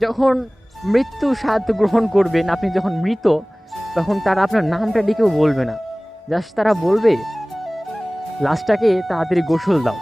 যখন মৃত্যু স্বাদ গ্রহণ করবেন আপনি যখন মৃত, তখন তারা আপনার নামটা ডেকেও বলবে না। জাস্ট তারা বলবে, লাশটাকে তাড়াতাড়ি গোসল দাও।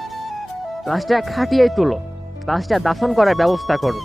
লাশটা খাটিয়ে তোলো। লাশটা দাফন করার ব্যবস্থা করো।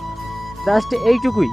জাস্ট এইটুকুই।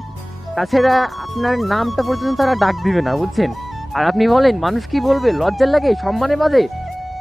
তাছাড়া আপনার নামটা পর্যন্ত তারা ডাক দিবে না, বুঝছেন? আর আপনি বলেন, মানুষ কি বলবে? লজ্জার লাগে? সম্মানের বাদে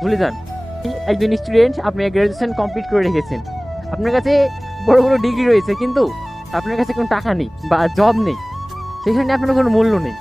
ভুলে যান। একজন স্টুডেন্ট আপনি গ্র্যাজুয়েশন কমপ্লিট করে রেখেছেন। আপনার কাছে বড় বড় ডিগ্রি রয়েছে, কিন্তু আপনার কাছে কোনো টাকা নেই বা জব নেই, সেখানে আপনার কোনো মূল্য নেই।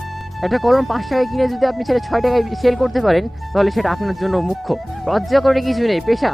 একটা কলম পাঁচ টাকায় কিনে যদি আপনি সেটা ছয় টাকায় সেল করতে পারেন, তাহলে সেটা আপনার জন্য মুখ্য। লজ্জা করে কিছু নেই, পেশা।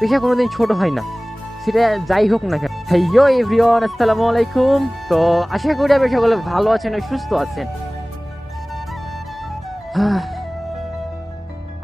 পেশা কোনোদিন ছোট হয় না। সেটা যাই হোক না কেন। হ্যালো এভরিওয়ান আসসালামু আলাইকুম। তো আশা করি আপনি সকলে ভালো আছেন সুস্থ আছেন।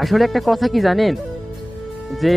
আসলে একটা কথা কি জানেন? যে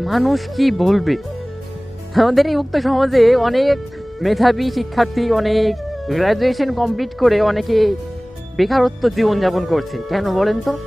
মানুষ কি বলবে? আমাদের এই উক্ত সমাজে অনেক মেধাবী শিক্ষার্থী অনেক গ্র্যাজুয়েশন কমপ্লিট করে অনেকে বেকারত্ব জীবনযাপন করছে। কেন বলেন তো?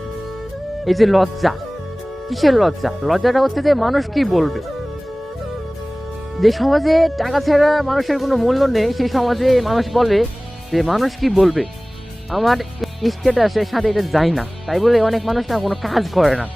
এই যে লজ্জা। কিসের লজ্জা? লজ্জাটা হচ্ছে যে মানুষ কি বলবে? যে সমাজে টাকা ছাড়া মানুষের কোনো মূল্য নেই, সেই সমাজে মানুষ বলে যে মানুষ কি বলবে? আমার স্টেটাসের সাথে এটা যায় না। তাই বলে অনেক মানুষ না কোনো কাজ করে না।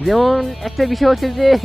যেমন একটা বিষয় হচ্ছে যে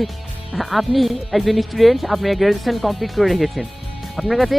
আপনি একজন স্টুডেন্ট আপনি গ্র্যাজুয়েশন কমপ্লিট করে রেখেছেন। আপনার কাছে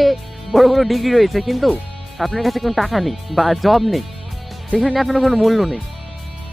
বড় বড় ডিগ্রি রয়েছে, কিন্তু আপনার কাছে কোনো টাকা নেই বা জব নেই। সেখানে আপনার কোনো মূল্য নেই।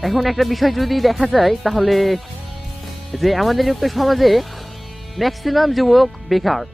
এখন একটা বিষয় যদি দেখা যায়, তাহলে যে আমাদের যুক্ত সমাজে ম্যাক্সিমাম যুবক বেকার।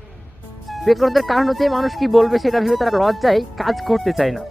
বেকারতার কারণ হচ্ছে মানুষ কি বলবে সেটা ভেবে তারা লজ্জায় কাজ করতে চায় না।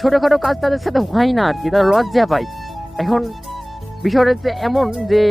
ছোটোখাটো কাজ তাদের সাথে হয় না আর কি, তারা লজ্জা পায়। এখন বিষয়টা হচ্ছে এমন যে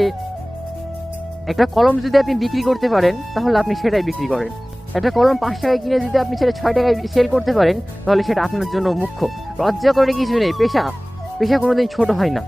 একটা কলম যদি আপনি বিক্রি করতে পারেন, তাহলে আপনি সেটাই বিক্রি করেন। একটা কলম পাঁচ টাকায় কিনে যদি আপনি সেটা ছয় টাকায় সেল করতে পারেন, তাহলে সেটা আপনার জন্য মুখ্য। লজ্জা করে কিছু নেই, পেশা। পেশা কোনোদিন ছোট হয় না।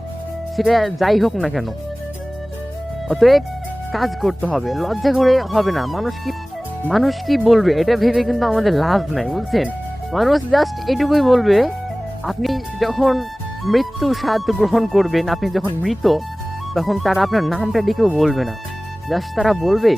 সেটা যাই হোক না কেন। অতএব কাজ করতে হবে। লজ্জা করে হবে না। মানুষ কি মানুষ কি বলবে? এটা ভেবে কিন্তু আমাদের লাভ নাই, বুঝছেন? মানুষ জাস্ট এটুকুই বলবে, আপনি যখন মৃত্যু স্বাদ গ্রহণ করবেন, আপনি যখন মৃত, তখন তারা আপনার নামটা ডেকেও বলবে না। জাস্ট তারা বলবে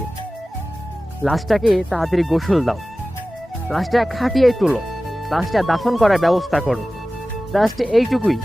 লাশটাকে তাড়াতাড়ি গোসল দাও। লাশটা খাটিয়ে তোলো। লাশটা দাফন করার ব্যবস্থা করো। জাস্ট এইটুকুই।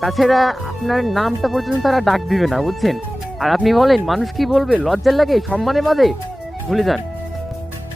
তাছাড়া আপনার নামটা পর্যন্ত তারা ডাক দিবে না, বুঝছেন? আর আপনি বলেন, মানুষ কি বলবে? লজ্জার লাগে? সম্মানে বাদে? ভুলে যান।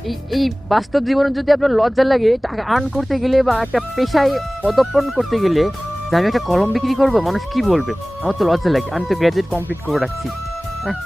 এই এই বাস্তব জীবনে যদি আপনার লজ্জা লাগে, টাকা আর্ন করতে গেলে বা একটা পেশায় পদর্পণ করতে গেলে যে আমি একটা কলম বিক্রি করব, মানুষ কি বলবে? আমার তো লজ্জা লাগে। আমি তো গ্র্যাজুয়েট কমপ্লিট করে রাখছি।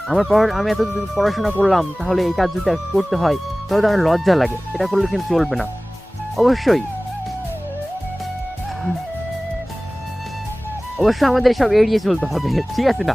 আমার পড়া আমি এত পড়াশোনা করলাম, তাহলে এই কাজ যদি করতে হয়, তাহলে আমার লজ্জা লাগে। এটা করলে কিন্তু চলবে না। অবশ্যই। অবশ্যই আমাদের সব এড়িয়ে চলতে হবে, ঠিক আছে না?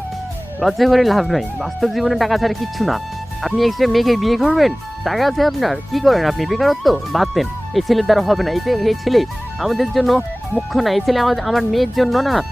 লজ্জা করে লাভ নাই। বাস্তব জীবনে টাকা ছাড়া কিচ্ছু না। আপনি এক্সট্রা মেয়েকে বিয়ে করবেন? টাকা আছে আপনার? কি করেন আপনি? বেকারত্ব? বাদ দেন। এই ছেলের দ্বারা হবে না। এই এই ছেলে আমাদের জন্য মুখ্য না। এই ছেলে আমাদের আমার মেয়ের জন্য না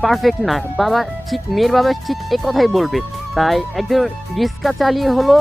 পারফেক্ট না। বাবা ঠিক মেয়ের বাবা ঠিক এ কথাই বলবে। তাই একজন রিক্সা চালিয়ে হলো,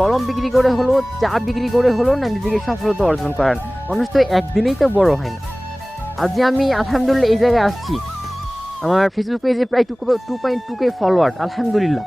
কলম বিক্রি করে হলো, চা বিক্রি করে হলো না নিজেকে সফলতা অর্জন করান মানুষ তো একদিনেই তো বড় হয় না। আজ যে আমি আলহামদুলিল্লাহ এই জায়গায় আসছি। আমার ফেসবুক পেজে প্রায় two two point two K follower আলহামদুলিল্লাহ।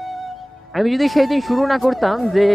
আমি যদি সেই দিন শুরু না করতাম যে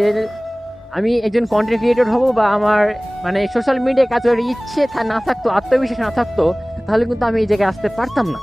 আমি একজন কন্টেন্ট ক্রিয়েটর হব বা আমার মানে সোশ্যাল মিডিয়ায় কাজ করার ইচ্ছে না থাকতো, আত্মবিশ্বাস না থাকতো, তাহলে কিন্তু আমি এই জায়গায় আসতে পারতাম না।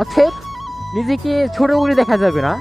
অতএব, নিজেকে ছোটো করে দেখা যাবে না।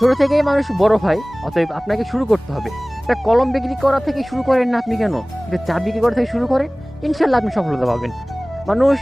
ছোট থেকেই মানুষ বড় হয়, অতএব আপনাকে শুরু করতে হবে। একটা কলম বিক্রি করা থেকে শুরু করেন না আপনি কেন? একটা চা বিক্রি করা থেকে শুরু করেন ইনশাল্লাহ আপনি সফলতা পাবেন। মানুষ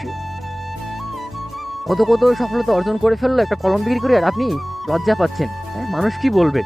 কত কত সফলতা অর্জন করে ফেলল, একটা কলম বিক্রি করে আর আপনি লজ্জা পাচ্ছেন। হ্যাঁ মানুষ কি বলবে?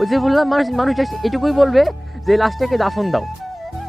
ওই যে বললাম, মানুষ মানুষ এটুকুই বলবে যে, লাশটাকে দাফন দাও।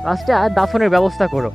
লাশটা দাফনের ব্যবস্থা করো।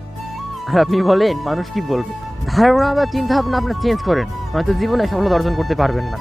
আর আপনি বলেন, মানুষ কি বলবে? ধারণা বা চিন্তা ভাবনা আপনার চেঞ্জ করেন, নয়তো জীবনে সফলতা অর্জন করতে পারবেন না।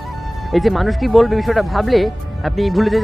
এই যে মানুষ কি বলবে বিষয়টা ভাবলে আপনি ভুলে যে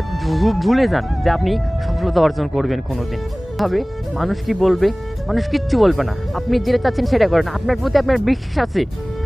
ভুলে যান যে আপনি সফলতা অর্জন করবেন কোনো দিন হবে, মানুষ কি বলবে? মানুষ কিচ্ছু বলবে না। আপনি যেটা চাচ্ছেন সেটা করেন। আপনার প্রতি আপনার বিশ্বাস আছে।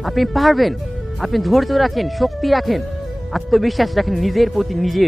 আপনি পারবেন। আপনি ধৈর্য রাখেন, শক্তি রাখেন, আত্মবিশ্বাস রাখেন নিজের প্রতি নিজে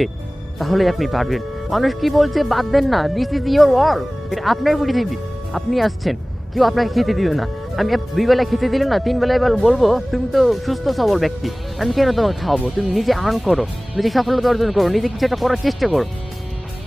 তাহলে আপনি পারবেন। মানুষ কি বলছে? বাদ দেন না। দিস ইজ ইয়োর ওয়ার্ল্ড এটা আপনার পৃথিবী আপনি আসছেন। কেউ আপনাকে খেতে দিবে না। আমি দুই বেলা খেতে দিলে না, তিন বেলা এবার বলব, তুমি তো সুস্থ, সবল ব্যক্তি। আমি কেন তোমাকে খাওয়াবো? তুমি নিজে আর্ন করো, নিজে সফলতা অর্জন করো, নিজে কিছু একটা করার চেষ্টা করো।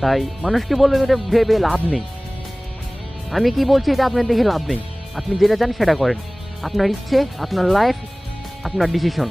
তাই মানুষকে বলবে এটা ভেবে লাভ নেই। আমি কি বলছি এটা আপনার দেখে লাভ নেই। আপনি যেটা চান সেটা করেন। আপনার ইচ্ছে, আপনার লাইফ আপনার ডিসিশন